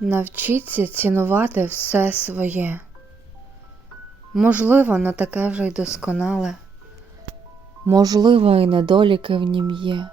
Навчіться цінувати все своє. Можливо, не таке вже й досконале, можливо, і недоліки в нім є.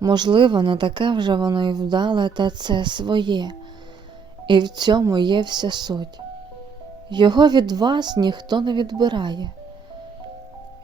Можливо, не таке вже воно і вдале, та це своє, і в цьому є вся суть. Його від вас ніхто не відбирає,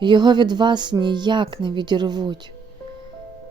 його від вас ніяк не відірвуть.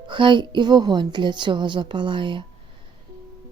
Хай і вогонь для цього запалає.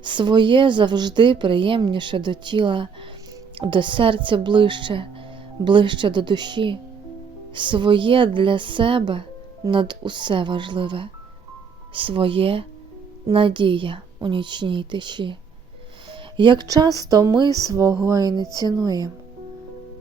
Своє завжди приємніше до тіла, до серця ближче, ближче до душі, своє для себе над усе важливе, своє надія у нічній тиші. Як часто ми свого і не цінуємо,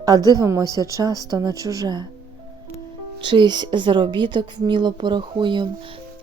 а дивимося часто на чуже, чийсь заробіток вміло порахуєм,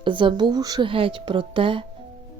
забувши геть про те,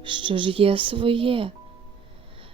що ж є своє.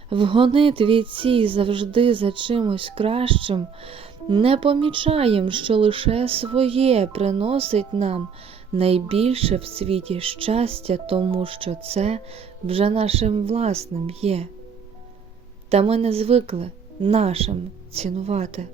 В гонитві цій завжди за чимось кращим не помічаєм, що лише своє приносить нам найбільше в світі щастя, тому що це вже нашим власним є. Та ми не звикли нашим цінувати.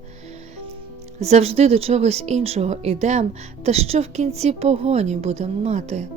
Завжди до чогось іншого ідем, та що в кінці погоні будем мати.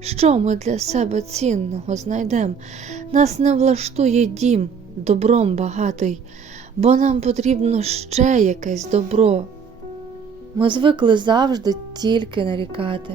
Що ми для себе цінного знайдем? Нас не влаштує дім добром багатий, бо нам потрібно ще якесь добро. Ми звикли завжди тільки нарікати.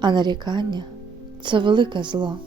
А нарікання це велике зло.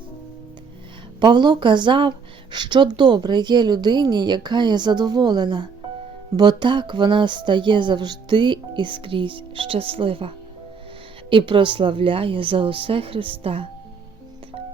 Павло казав, що добре є людині, яка є задоволена, бо так вона стає завжди і скрізь щаслива і прославляє за усе Христа.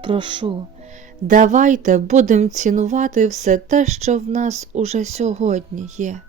Прошу, давайте будемо цінувати все те, що в нас уже сьогодні є.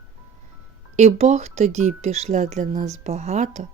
І Бог тоді пішле для нас багато,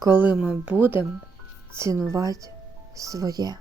коли ми будемо цінувати своє.